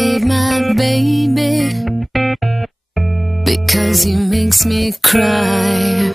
save my baby Because he makes me cry.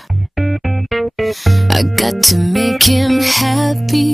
I got to make him happy.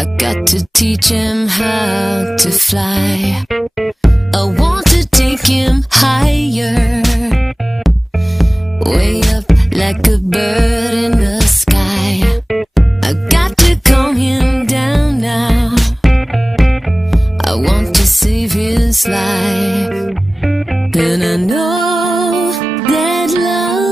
I got to teach him how to fly.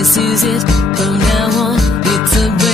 this is it. From now on, it's a